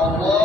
Allah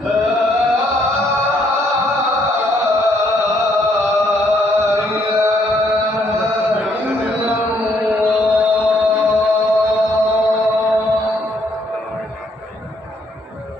Uh,